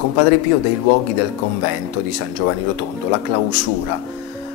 con Padre Pio dei luoghi del convento di San Giovanni Rotondo, la clausura.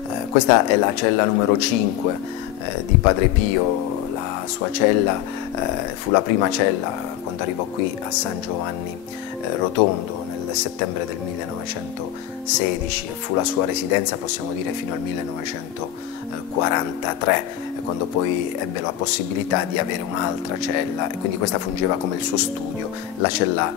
Eh, questa è la cella numero 5 eh, di Padre Pio, la sua cella eh, fu la prima cella quando arrivò qui a San Giovanni eh, Rotondo nel settembre del 1916 e fu la sua residenza possiamo dire fino al 1943 quando poi ebbe la possibilità di avere un'altra cella e quindi questa fungeva come il suo studio, la cella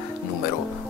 numero 1 poi qui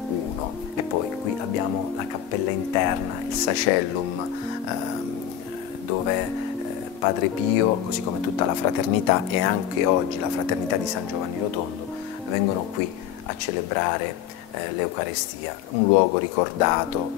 abbiamo la cappella interna, il sacellum ehm, dove eh, Padre Pio, così come tutta la fraternità e anche oggi la fraternità di San Giovanni Rotondo vengono qui a celebrare eh, l'Eucarestia, un luogo ricordato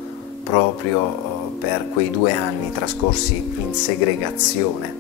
proprio eh, per quei due anni trascorsi in segregazione,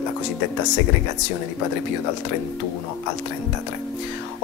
la cosiddetta segregazione di Padre Pio dal 31 al 33.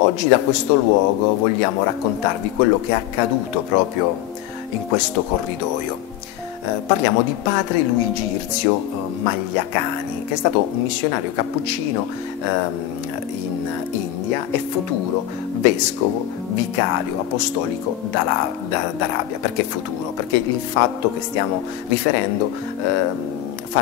Oggi da questo luogo vogliamo raccontarvi quello che è accaduto proprio in questo corridoio. Eh, parliamo di padre Luigi Irzio eh, Magliacani, che è stato un missionario cappuccino ehm, in India e futuro vescovo vicario apostolico d'Arabia. Perché futuro? Perché il fatto che stiamo riferendo eh, fa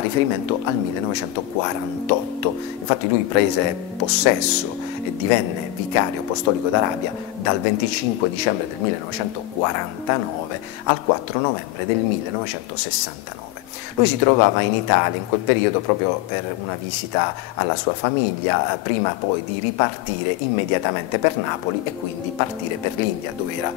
riferimento al 1948. Infatti lui prese possesso divenne vicario apostolico d'Arabia dal 25 dicembre del 1949 al 4 novembre del 1969. Lui si trovava in Italia in quel periodo proprio per una visita alla sua famiglia, eh, prima poi di ripartire immediatamente per Napoli e quindi partire per l'India, dove era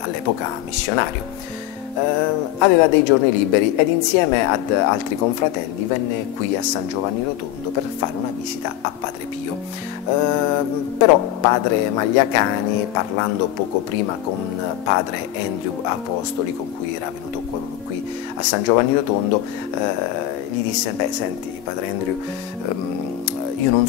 all'epoca missionario eh, aveva dei giorni liberi ed insieme ad altri confratelli venne qui a San Giovanni Rotondo per fare una visita a Padre Pio. Eh, però padre Magliacani, parlando poco prima con padre Andrew Apostoli, con cui era venuto qui a San Giovanni Rotondo, eh, gli disse, beh senti padre Andrew, ehm, io non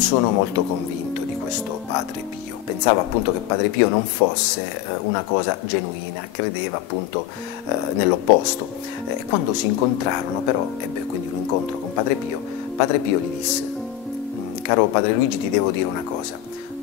sono molto convinto questo Padre Pio. Pensava appunto che Padre Pio non fosse eh, una cosa genuina, credeva appunto eh, nell'opposto. Quando si incontrarono però, ebbe quindi un incontro con Padre Pio, Padre Pio gli disse, mm, caro Padre Luigi ti devo dire una cosa,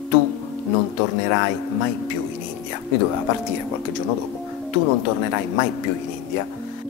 tu non tornerai mai più in India. Lui doveva partire qualche giorno dopo, tu non tornerai mai più in India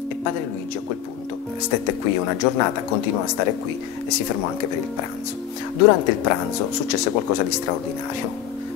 e Padre Luigi a quel punto stette qui una giornata, continuò a stare qui e si fermò anche per il pranzo. Durante il pranzo successe qualcosa di straordinario.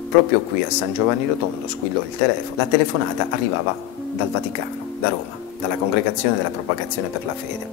Proprio qui a San Giovanni Rotondo squillò il telefono. La telefonata arrivava dal Vaticano, da Roma, dalla Congregazione della Propagazione per la Fede.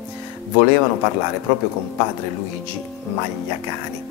Volevano parlare proprio con padre Luigi Magliacani.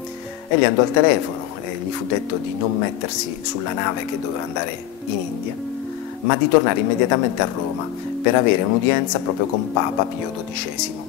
Egli andò al telefono e gli fu detto di non mettersi sulla nave che doveva andare in India, ma di tornare immediatamente a Roma per avere un'udienza proprio con Papa Pio XII.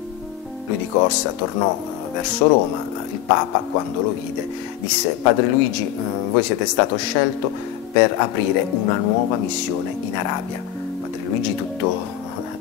Lui di corsa tornò verso Roma, il Papa quando lo vide disse Padre Luigi eh, voi siete stato scelto per aprire una nuova missione in Arabia. Padre Luigi tutto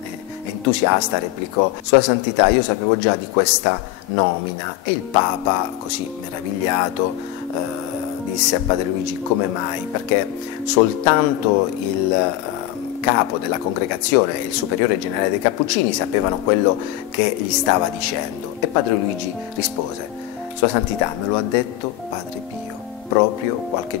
eh, entusiasta replicò Sua Santità io sapevo già di questa nomina e il Papa così meravigliato eh, disse a Padre Luigi come mai perché soltanto il eh, capo della congregazione e il superiore generale dei Cappuccini sapevano quello che gli stava dicendo e padre Luigi rispose, Sua Santità me lo ha detto Padre Pio, proprio qualche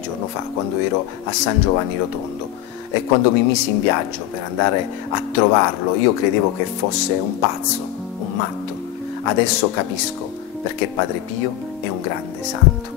giorno fa, quando ero a San Giovanni Rotondo. E quando mi misi in viaggio per andare a trovarlo, io credevo che fosse un pazzo, un matto. Adesso capisco perché Padre Pio è un grande santo.